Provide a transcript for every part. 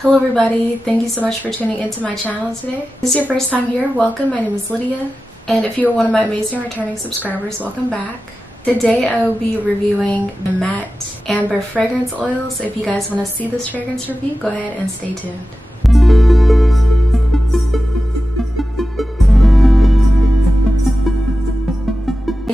Hello everybody, thank you so much for tuning into my channel today. If this is your first time here, welcome, my name is Lydia. And if you're one of my amazing returning subscribers, welcome back. Today I will be reviewing the Matte Amber Fragrance Oil, so if you guys want to see this fragrance review, go ahead and stay tuned.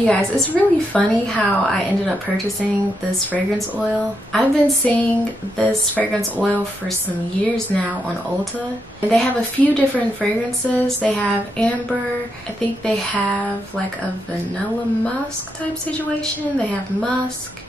You guys, it's really funny how I ended up purchasing this fragrance oil. I've been seeing this fragrance oil for some years now on Ulta. And they have a few different fragrances. They have amber, I think they have like a vanilla musk type situation. They have musk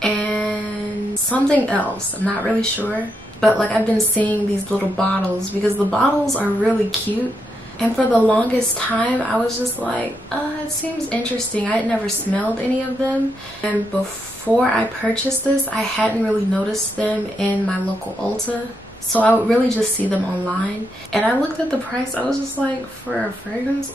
and something else. I'm not really sure. But like I've been seeing these little bottles because the bottles are really cute and for the longest time, I was just like, uh, it seems interesting. I had never smelled any of them. And before I purchased this, I hadn't really noticed them in my local Ulta. So I would really just see them online. And I looked at the price, I was just like, for a fragrance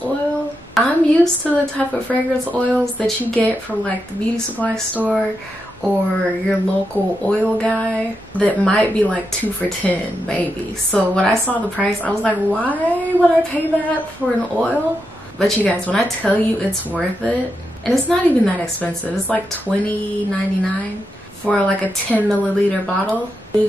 oil? I'm used to the type of fragrance oils that you get from like the beauty supply store or your local oil guy that might be like two for 10 maybe. So when I saw the price, I was like, why would I pay that for an oil? But you guys, when I tell you it's worth it, and it's not even that expensive, it's like $20.99 for like a 10 milliliter bottle. You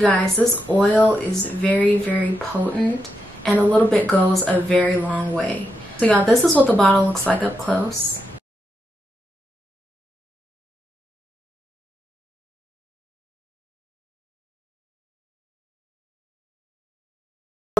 guys, this oil is very, very potent and a little bit goes a very long way. So y'all, this is what the bottle looks like up close.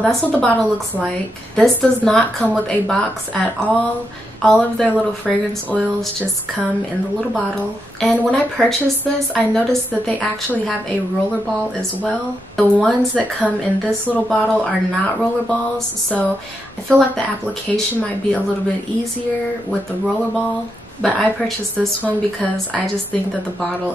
That's what the bottle looks like. This does not come with a box at all. All of their little fragrance oils just come in the little bottle. And when I purchased this, I noticed that they actually have a roller ball as well. The ones that come in this little bottle are not roller balls, so I feel like the application might be a little bit easier with the roller ball. But I purchased this one because I just think that the bottle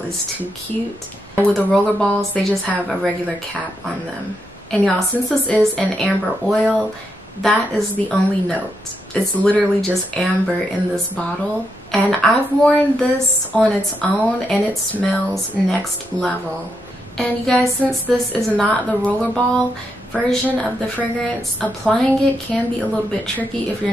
is too cute. And with the roller balls, they just have a regular cap on them. And y'all, since this is an amber oil, that is the only note. It's literally just amber in this bottle. And I've worn this on its own and it smells next level. And you guys, since this is not the rollerball version of the fragrance, applying it can be a little bit tricky if you're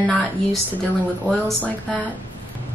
not used to dealing with oils like that.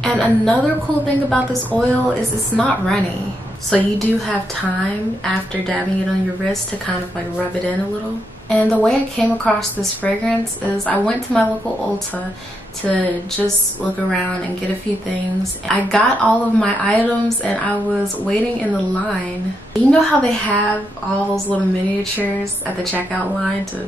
And another cool thing about this oil is it's not runny. So you do have time after dabbing it on your wrist to kind of like rub it in a little. And the way I came across this fragrance is I went to my local Ulta to just look around and get a few things. I got all of my items and I was waiting in the line. You know how they have all those little miniatures at the checkout line to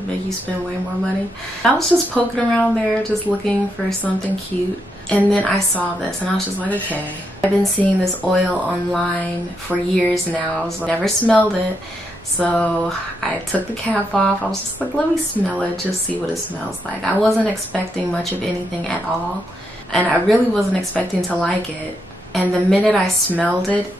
make you spend way more money? I was just poking around there just looking for something cute. And then I saw this and I was just like, okay, I've been seeing this oil online for years now. I was like, never smelled it. So I took the cap off. I was just like, let me smell it, just see what it smells like. I wasn't expecting much of anything at all. And I really wasn't expecting to like it. And the minute I smelled it,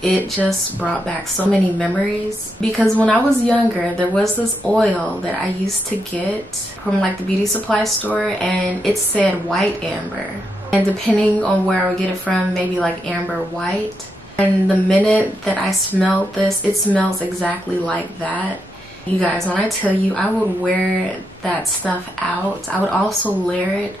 it just brought back so many memories. Because when I was younger, there was this oil that I used to get from like the beauty supply store and it said white amber and depending on where I would get it from, maybe like amber white. And the minute that I smelled this, it smells exactly like that. You guys, when I tell you I would wear that stuff out, I would also layer it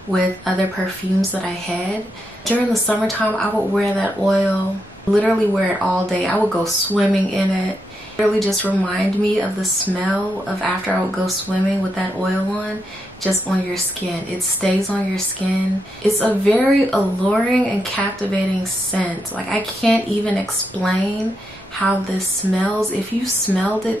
with other perfumes that I had. During the summertime, I would wear that oil, literally wear it all day. I would go swimming in it really just remind me of the smell of after I would go swimming with that oil on just on your skin. It stays on your skin. It's a very alluring and captivating scent. Like I can't even explain how this smells. If you smelled it,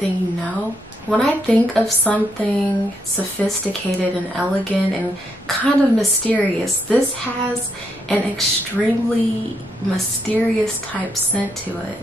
then you know. When I think of something sophisticated and elegant and kind of mysterious, this has an extremely mysterious type scent to it.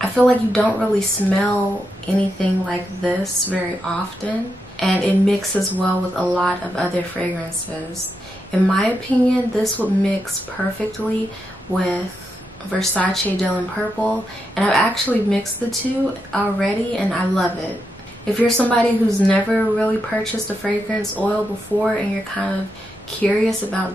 I feel like you don't really smell anything like this very often and it mixes well with a lot of other fragrances. In my opinion, this would mix perfectly with Versace Dylan Purple and I've actually mixed the two already and I love it. If you're somebody who's never really purchased a fragrance oil before and you're kind of curious about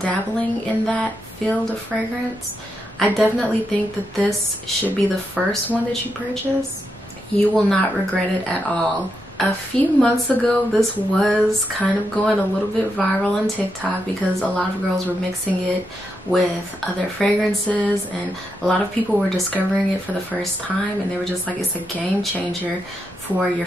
dabbling in that field of fragrance, I definitely think that this should be the first one that you purchase. You will not regret it at all. A few months ago this was kind of going a little bit viral on TikTok because a lot of girls were mixing it with other fragrances and a lot of people were discovering it for the first time and they were just like it's a game changer for your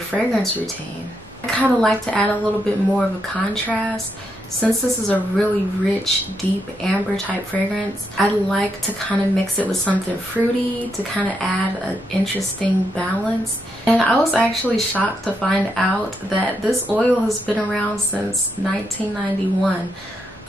fragrance routine. Kind of like to add a little bit more of a contrast since this is a really rich, deep amber type fragrance, I like to kind of mix it with something fruity to kind of add an interesting balance. And I was actually shocked to find out that this oil has been around since 1991.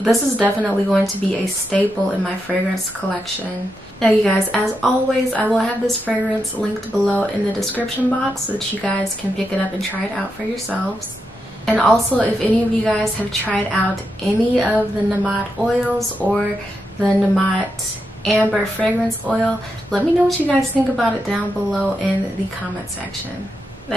This is definitely going to be a staple in my fragrance collection. Now you guys, as always, I will have this fragrance linked below in the description box so that you guys can pick it up and try it out for yourselves. And also, if any of you guys have tried out any of the Nemat oils or the Nemat Amber fragrance oil, let me know what you guys think about it down below in the comment section. Now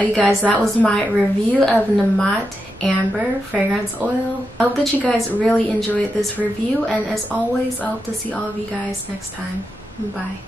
you guys, that was my review of Nemat Amber fragrance oil. I hope that you guys really enjoyed this review and as always, I hope to see all of you guys next time. Bye.